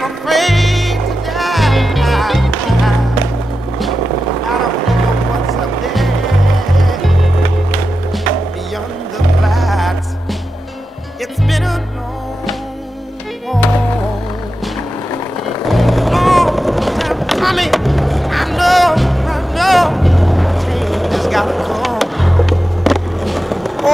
I'm afraid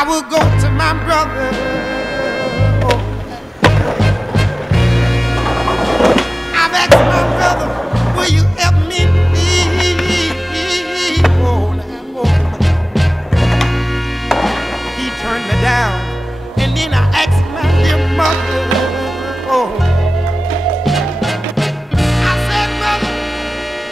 I will go to my brother.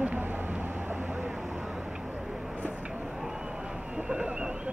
Oh,